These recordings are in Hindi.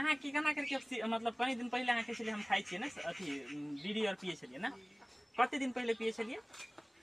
अहाँ की केना करके मतलब कई दिन पहले अहाँ कहै छलियै हम खाइ छियै ने अथी बीड़ी और पियै छलियै ने? कते दिन पहले पियै छलियै?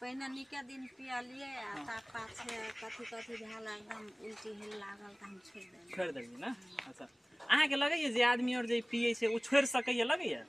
पहिने नीके दिन पियलियै आ पाछे कथी कथी भेल एकदम उल्टी हिल लागल तऽ हम छोड़ि देलियै। छोड़ि देलियै ने? अच्छा। अहाँके लगैए जे आदमी और जे पियै छै ओ छोड़ि सकैए लगैए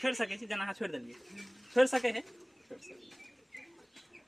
छोड़ि सकै छी जेना अहाँ छोड़ि देलियै। छोड़ि सकै है? छोड़ि सकै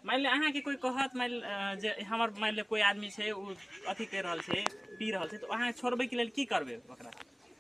मानि लिअ अहाँके कोइ कहत मानि जे हमर मानि लिअ आदमी छै ओ अथी करि रहल छै पी रहल छै तऽ अहाँ छोड़बैके लेल की करबै ओकरा?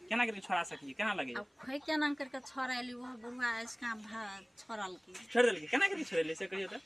केना करके छोड़ा सकिए केना आब खोइ केना करिके छोड़ैली ओहो बुढ़वा ऐसका भ छोड़लकै। छोड़ि देलियै केना करके छोड़ेलियै से कहियो तऽ।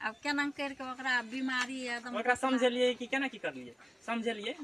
आब केना करिके ओकरा बीमारी एकदम ओकरा समझेलियै कि केना की करलियै? समझेलियै?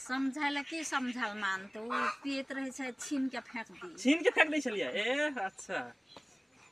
समझै लए की समझल मानतै? ओ पियैत रहै छै छीन के फेंक दी छीन के फेंक दै छलियै? ए अच्छा।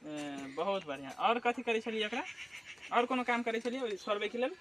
ए, बहुत बढ़िया और कथी करै छलियै एकरा आओर कोनो काम करै छलियै ओहि छोड़बैके लेल?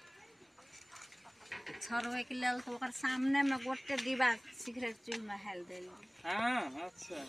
छोड़बैके लेल तऽ ओकर सामनेमे गोटे डिब्बा सिगरेट चूल्हमे हेल देली हाँ अच्छा।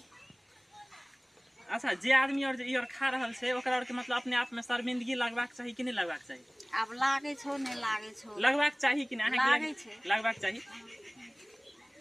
अच्छा जे आदमी और और खा रहल छै ओकरा और के मतलब अपने आप में शर्मिंदगी लगबाक चाही कि नहीं लगबाक चाही? आब लागै छौ नहि लागै छौ। लगबाक चाही कि नहीं? लागै छै। लगबाक चाही।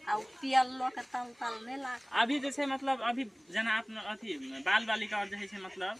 आ ओ पियल लोक तल तल नहि लाग अभी जे छै मतलब अभी जेना अपना अथी बाल बालिका और जे होइ छै मतलब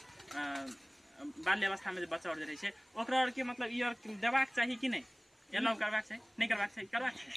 बाल्यावस्थामे जे बच्चा और जे रहै छै ओकरा मतलब ई और देबाक चाही कि नहीं एलाउ करबाक चाही? नहीं करबाक चाही? करबाक चाही।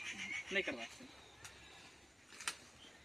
नहीं करबाक चाही।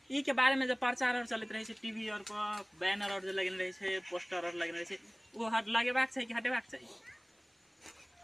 ई के बारे में जे प्रचार और चलैत रहै छै टीवी और पर बैनर और जे लगेने रहै छै पोस्टर और लगेने रहै छै ओ हट लगेबाक चाही कि हटेबाक चाही?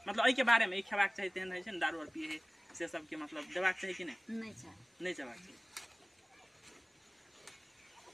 मतलब एहि के बारे में ई खेबाक चाही तेहन रहै छै ने दारू और पिए से सबके मतलब देबाक चाही कि नहीं नहि छै नहीं चबाक चाही।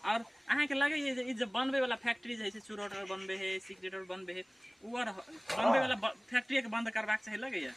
और अहाँके लगैए जे ई जे बनबै वाला फैक्ट्री जे छै चूरोट और बनबै है सिगरेट और बनबै है उ और बनबै वाला फैक्ट्री के बंद करबाक चाही लगैए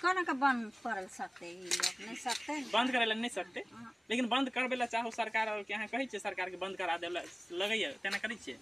कोना के बंद कर सकतै नहि सकतै। बंद करे ला नहीं सकते। लेकिन बंद करबै ला चाहो सरकार और के अहाँ कहै छियै सरकार के बंद करा देला लगैए तेना करै छियै?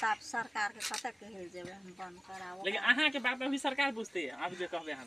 तब सरकारके कतऽ कहै लए जेबै हम बंद कराबो लेकिन अहाँके बात अभी सरकार बुझते है आब जे कहबै अहाँ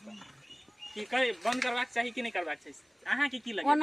कि करे बंद करवा चाहिए कि नहीं करवा की लगे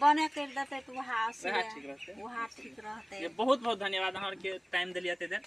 बने करि देतै ठीक रहतै। ठीक रहतै। ये बहुत बहुत धन्यवाद के टाइम देलियै एते देर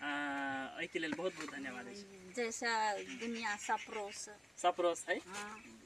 अ, लेल बहुत बहुत धन्यवाद जैसा जैसे दुनिया सपरोस। सपरोस है हाँ।